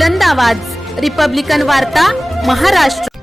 बुलंद आवाज. रिपब्लिकन वार्ता महाराष्ट्र.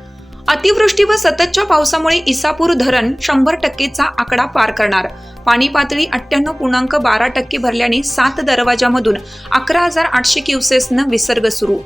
अतिवृष्टी व सततच्या पावसामुळे इसापूर धरण शंभर टक्केचा आकडा पार करणार. पाणी पातळी अठ्ठ्याण्णव पूर्णांक बारा टक्के भरल्याने सात दरवाजामधून अकरा हजार आठशे क्युसेसनं विसर्ग सुरू.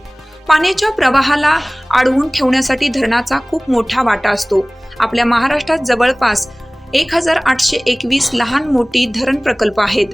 पाण्याच्या प्रवाहाला अडवून ठेवण्यासाठी धरणाचा खूप मोठा वाटा असतो. आपल्या महाराष्ट्रात जवळपास एक हजार आठशे एकवीस लहान मोठी धरण प्रकल्प आहेत.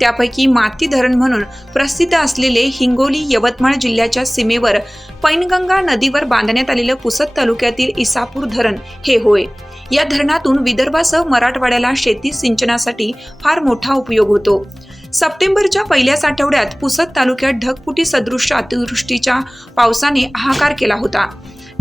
त्यापैकी माती धरण म्हणून प्रसिद्ध असलेले हिंगोली यवतमाळ जिल्ह्याच्या सीमेवर पैनगंगा नदीवर बांधण्यात आलेलं पुसद तालुक्यातील इसापूर धरण हे होय. या धरणातून विदर्भासह मराठवाड्याला शेती सिंचनासाठी फार मोठा उपयोग होतो. सप्टेंबरच्या पहिल्याच आठवड्यात पुसद तालुक्यात ढगफुटी सदृश्य अतिवृष्टीच्या पावसाने हाहाकार केला होता.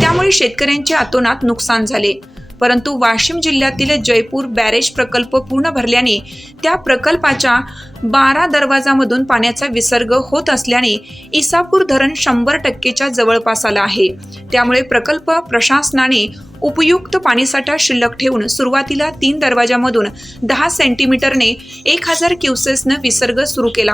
त्यामुळे शेतकऱ्यांचे अतोनात नुकसान झाले. परंतु वाशिम जिल्ह्यातील जयपूर बॅरेज प्रकल्प पूर्ण भरल्याने त्या प्रकल्पाच्या बारा दरवाजामधून पाण्याचा विसर्ग होत असल्याने इसापूर धरण शंभर टक्केच्या जवळपास आलं आहे. त्यामुळे प्रकल्प प्रशासनाने उपयुक्त पाणीसाठा शिल्लक ठेवून सुरुवातीला तीन दरवाजामधून दहा सेंटीमीटरने एक हजार क्युसेसनं विसर्ग सुरू केला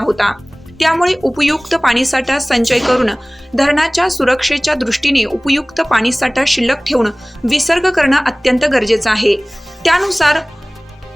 होता. त्यामुळे उपयुक्त पाणीसाठा संचय करून धरणाच्या सुरक्षेच्या दृष्टीने उपयुक्त पाणीसाठा शिल्लक ठेवून विसर्ग करणं अत्यंत गरजेचं आहे. त्यानुसार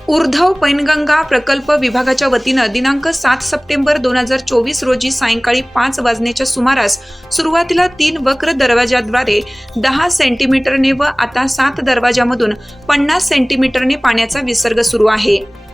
उर्धव पैनगंगा प्रकल्प विभागाच्या वतीनं दिनांक सात सप्टेंबर दोन हजार चोवीस रोजी सायंकाळी पाच वाजण्याच्या सुमारास सुरुवातीला तीन वक्र दरवाजाद्वारे दहा सेंटीमीटरने व आता सात दरवाजामधून पन्नास सेंटीमीटरने पाण्याचा विसर्ग सुरू आहे.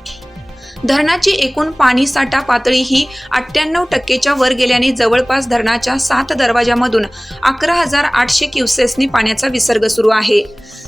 धरणाची एकूण पाणी साठा पातळी ही अठ्ठ्याण्णव टक्केच्या वर गेल्याने जवळपास धरणाच्या सात दरवाजामधून अकरा हजार आठशे क्युसेसनी पाण्याचा विसर्ग सुरू आहे.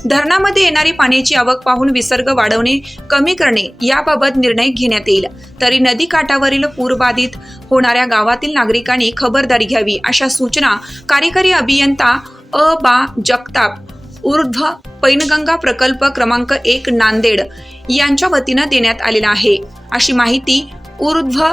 धरणामध्ये येणारी पाण्याची आवक पाहून विसर्ग वाढवणे कमी करणे याबाबत निर्णय घेण्यात येईल. तरी नदी काठावरील पूरबाधित होणाऱ्या गावातील नागरिकांनी खबरदारी घ्यावी अशा सूचना कार्यकारी अभियंता अ. बा. जगताप ऊर्ध्व पैनगंगा प्रकल्प क्रमांक एक नांदेड यांच्या वतीनं देण्यात आलेला आहे. अशी माहिती ऊर्ध्व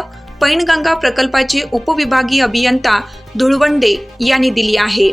पैनगंगा प्रकल्पाचे उपविभागीय अभियंता धुळवंडे यांनी दिली आहे.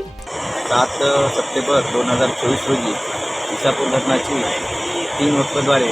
सात सप्टेंबर दोन हजार चोवीस रोजी इसापूर धरणाची तीन वक्तद्वारे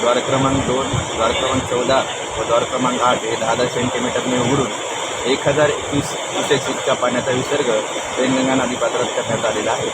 द्वार क्रमांक दोन द्वार क्रमांक चौदा व द्वार क्रमांक आठ हे दहा दहा सेंटीमीटरने उघडून एक हजार एकवीस क्युसेक्स इतका पाण्याचा विसर्ग पैनगंगा नदीपात्रात करण्यात आलेला आहे.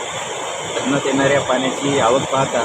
न येणाऱ्या पाण्याची आवक पाहता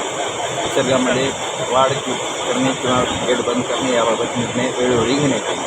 निसर्गामध्ये वाढ करणे किंवा गेट बंद करणे याबाबत निर्णय वेळोवेळी घेण्यात येईल.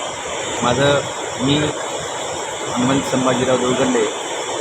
माझं मी हनुमंत संभाजीराव दुर्गंडे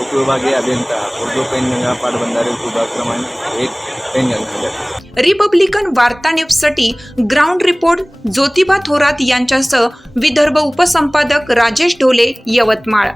उपविभागीय अभियंता उर्दू पेनगंगा पाटबंधारे विभाग क्रमांक एक पेनगंगा रिपब्लिकन वार्ता न्यूजसाठी ग्राउंड रिपोर्ट ज्योतिबा थोरात यांच्यासह विदर्भ उपसंपादक राजेश ढोले यवतमाळ.